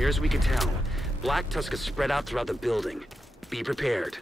Near as we can tell, Black Tusk is spread out throughout the building. Be prepared.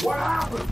What happened?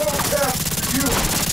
Protest you!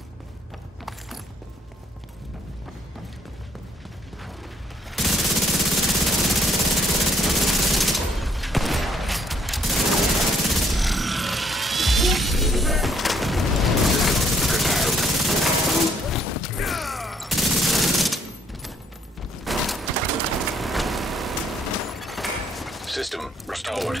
System restored.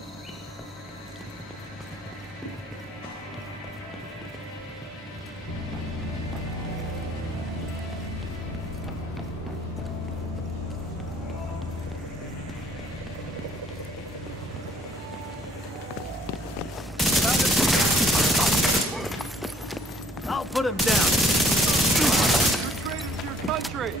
To.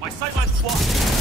My sightline's blocked.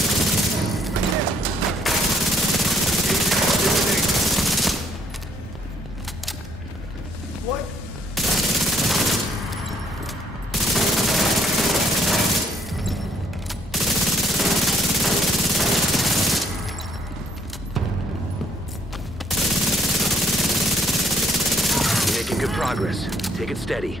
Steady.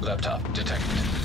Laptop detected.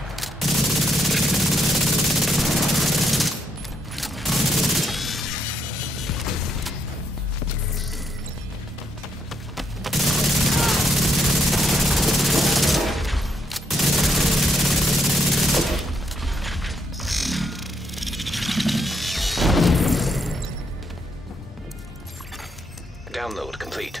Download complete.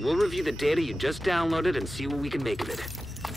We'll review the data you just downloaded and see what we can make of it.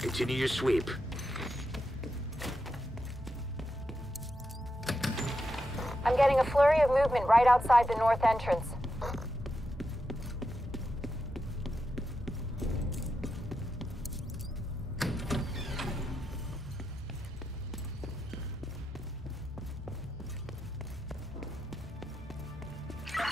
Continue your sweep. I'm getting a flurry of movement right outside the north entrance.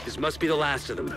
This must be the last of them.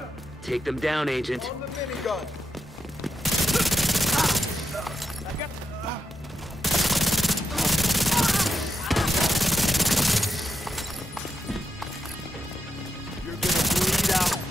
Take them down, Agent.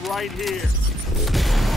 Right here.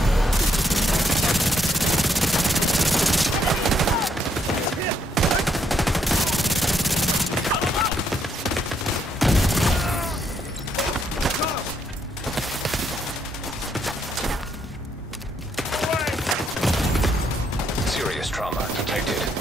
Trauma detected.